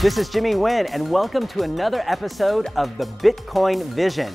This is Jimmy Nguyen, and welcome to another episode of the Bitcoin Vision,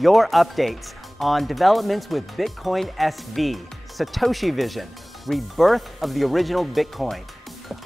your updates on developments with Bitcoin SV, Satoshi Vision, rebirth of the original Bitcoin.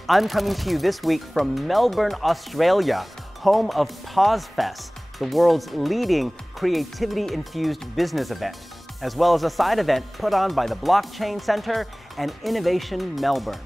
I'm coming to you this week from Melbourne, Australia, home of Pause Fest, the world's leading creativity infused business event, as well as a side event put on by the Blockchain Center and Innovation Melbourne.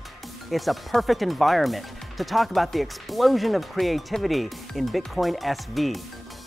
It's a perfect environment to talk about the explosion of creativity in Bitcoin SV.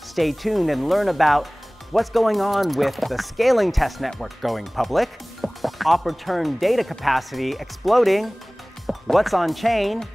Stay tuned and learn about what's going on with the scaling test network going public, op return data capacity exploding, what's on chain,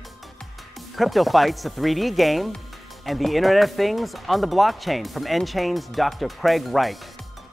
Crypto Fights, a 3D game, and the Internet of Things on the blockchain from nChain's Dr. Craig Wright.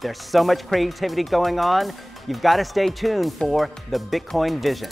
There's so much creativity going on, you've got to stay tuned for the Bitcoin Vision.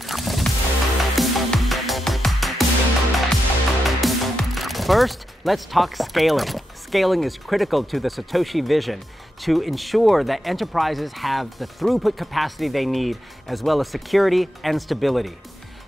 First, let's talk scaling. Scaling is critical to the Satoshi vision to ensure that enterprises have the throughput capacity they need, as well as security and stability.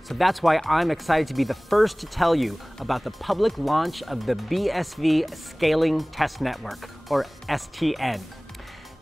So that's why I'm excited to be the first to tell you about the public launch of the BSV Scaling Test Network, or STN.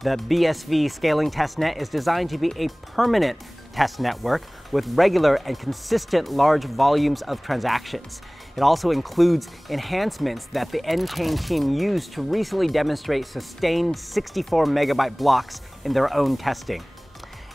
The BSV Scaling Test Net is designed to be a permanent test network with regular and consistent large volumes of transactions. It also includes enhancements that the nChain team used to recently demonstrate sustained 64 megabyte blocks in their own testing.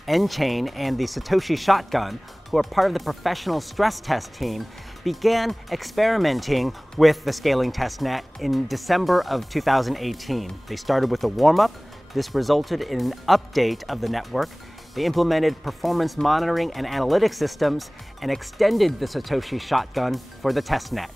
nChain and the Satoshi Shotgun, who are part of the professional stress test team, began experimenting with the scaling testnet in December of 2018. They started with a warm-up. This resulted in an update of the network they implemented performance monitoring and analytics systems and extended the Satoshi shotgun for the testnet.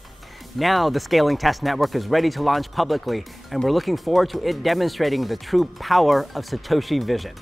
Now the scaling test network is ready to launch publicly, and we're looking forward to it demonstrating the true power of Satoshi Vision.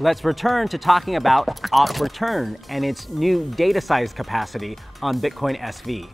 Let's return to talking about op return and its new data size capacity on Bitcoin SV.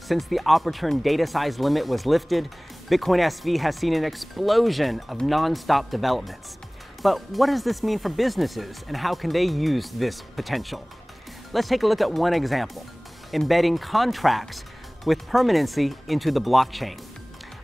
Since the op return data size limit was lifted, Bitcoin SV has seen an explosion of non-stop developments. But what does this mean for businesses and how can they use this potential? Let's take a look at one example, embedding contracts with permanency into the blockchain.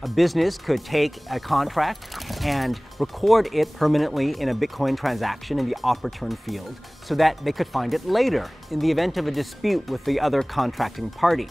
A business could take a contract and record it permanently in a Bitcoin transaction in the op field so that they could find it later in the event of a dispute with the other contracting party.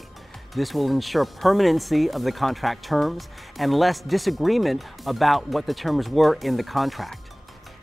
This will ensure permanency of the contract terms and less disagreement about what the terms were in the contract.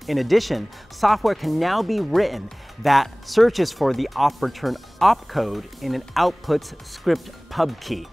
In addition, software can now be written that searches for the op return opcode in an outputs script pub key,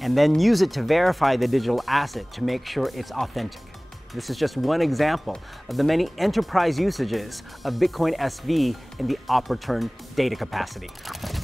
and then use it to verify the digital asset to make sure it's authentic. This is just one example of the many enterprise usages of Bitcoin SV in the op return data capacity.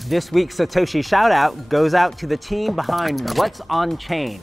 This week's Satoshi shoutout goes out to the team behind What's on Chain.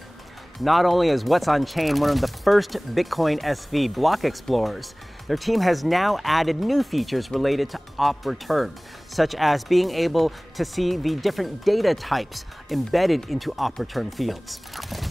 Not only is What's on Chain one of the first Bitcoin SV block explorers, their team has now added new features related to op return, such as being able to see the different data types embedded into op return fields.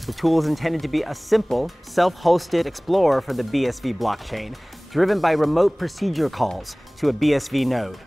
The tool is intended to be a simple, self-hosted explorer for the BSV blockchain, driven by remote procedure calls to a BSV node.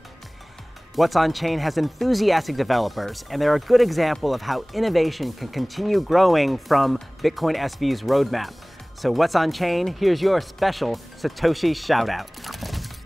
What's on Chain has enthusiastic developers, and they're a good example of how innovation can continue growing from Bitcoin SV's roadmap. So what's on chain? Here's your special Satoshi shoutout.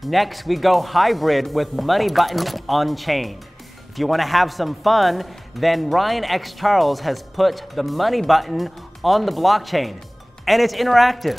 Next, we go hybrid with Money Button on chain. If you want to have some fun, then Ryan X Charles has put the Money Button on the blockchain, and it's interactive.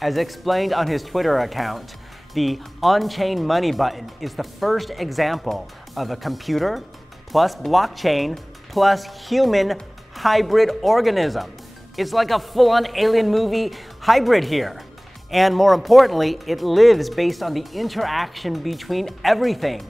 As explained on his Twitter account, the on-chain money button is the first example of a computer plus blockchain plus human hybrid organism. It's like a full-on alien movie hybrid here. And more importantly, it lives based on the interaction between everything,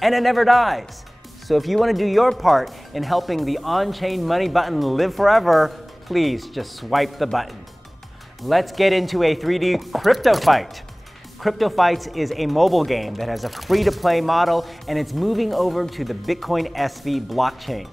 and it never dies. So if you want to do your part in helping the on-chain money button live forever, please just swipe the button. Let's get into a 3D crypto fight. Crypto Fights is a mobile game that has a free-to-play model and it's moving over to the Bitcoin SV blockchain.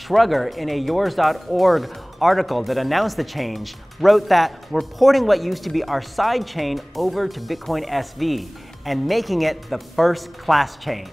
Shruggr, in a yours.org article that announced the change, wrote that we're porting what used to be our side chain over to Bitcoin SV and making it the first class chain.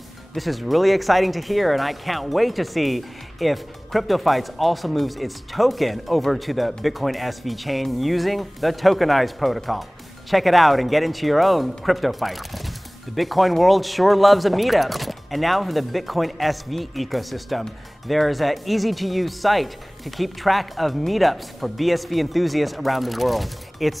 This is really exciting to hear, and I can't wait to see if CryptoFights also moves its token over to the Bitcoin SV chain using the tokenized protocol. Check it out and get into your own CryptoFight. The Bitcoin world sure loves a meetup. And now for the Bitcoin SV ecosystem. There's an easy to use site to keep track of meetups for BSV enthusiasts around the world. It's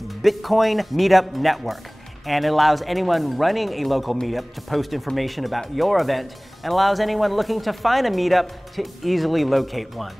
Bitcoin Meetup Network and it allows anyone running a local meetup to post information about your event and allows anyone looking to find a meetup to easily locate one.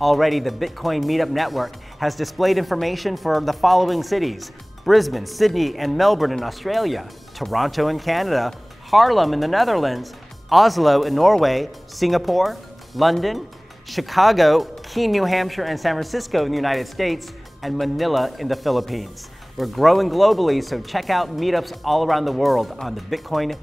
Already, the Bitcoin Meetup Network has displayed information for the following cities Brisbane, Sydney, and Melbourne in Australia, Toronto in Canada, Haarlem in the Netherlands, Oslo in Norway, Singapore, London, Chicago, Keene, New Hampshire, and San Francisco in the United States, and Manila in the Philippines. We're growing globally, so check out meetups all around the world on the Bitcoin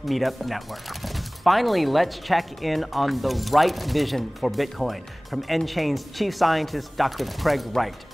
Meetup Network. Finally, let's check in on the right vision for Bitcoin from nChain's chief scientist, Dr. Craig Wright.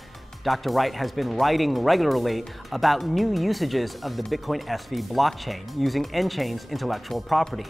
Dr. Wright has been writing regularly about new usages of the Bitcoin SV blockchain using nChain's intellectual property.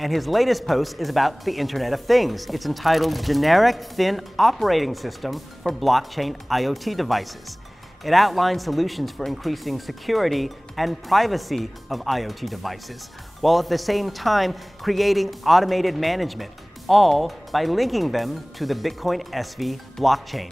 And his latest post is about the Internet of Things. It's entitled Generic Thin Operating System for Blockchain IoT Devices. It outlines solutions for increasing security and privacy of IoT devices, while at the same time creating automated management, all by linking them to the Bitcoin SV blockchain.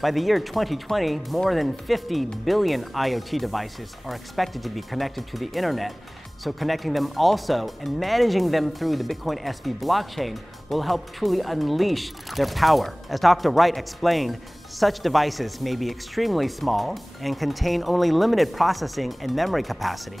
By the year 2020, more than 50 billion IoT devices are expected to be connected to the internet. So connecting them also and managing them through the Bitcoin SV blockchain will help truly unleash their power. As Dr. Wright explained, such devices may be extremely small and contain only limited processing and memory capacity.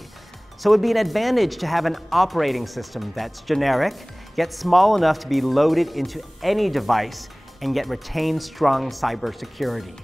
So it would be an advantage to have an operating system that's generic, yet small enough to be loaded into any device and yet retain strong cybersecurity.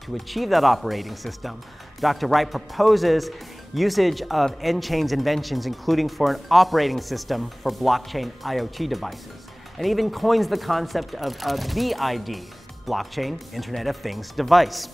To achieve that operating system, Dr. Wright proposes usage of nChain's inventions, including for an operating system for blockchain IoT devices, and even coins the concept of a BID, blockchain Internet of Things device.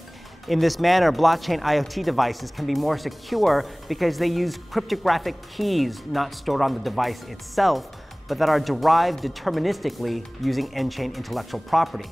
In this manner, blockchain IoT devices can be more secure because they use cryptographic keys not stored on the device itself, but that are derived deterministically using nChain intellectual property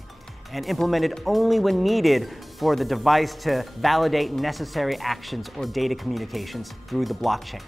and implemented only when needed for the device to validate necessary actions or data communications through the blockchain.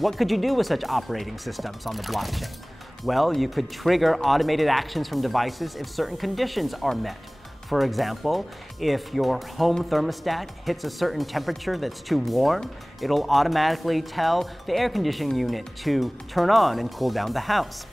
What could you do with such operating systems on the blockchain? Well, you could trigger automated actions from devices if certain conditions are met. For example, if your home thermostat hits a certain temperature that's too warm, it'll automatically tell the air conditioning unit to turn on and cool down the house.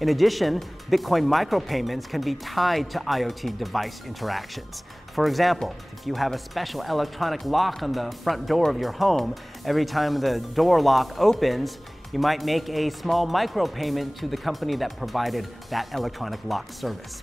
In addition, Bitcoin micropayments can be tied to IoT device interactions. For example, if you have a special electronic lock on the front door of your home, every time the door lock opens, you might make a small micropayment to the company that provided that electronic lock service.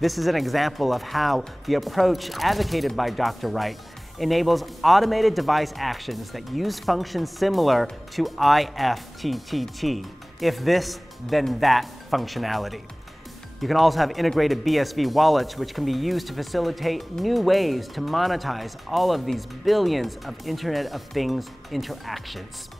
This is an example of how the approach advocated by Dr. Wright enables automated device actions that use functions similar to IFTTT, if this, then that functionality. You can also have integrated BSV wallets, which can be used to facilitate new ways to monetize all of these billions of Internet of Things interactions.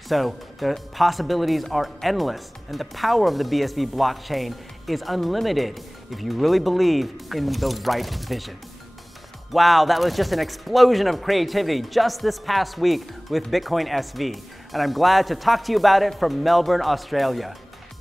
So the possibilities are endless, and the power of the BSV blockchain is unlimited if you really believe in the right vision. Wow, that was just an explosion of creativity just this past week with Bitcoin SV. And I'm glad to talk to you about it from Melbourne, Australia.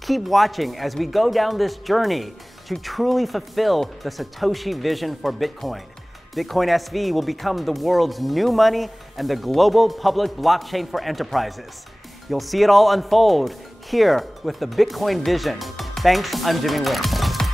Keep watching as we go down this journey to truly fulfill the Satoshi vision for Bitcoin. Bitcoin SV will become the world's new money and the global public blockchain for enterprises. You'll see it all unfold here with the Bitcoin vision. Thanks, I'm Jimmy Nguyen.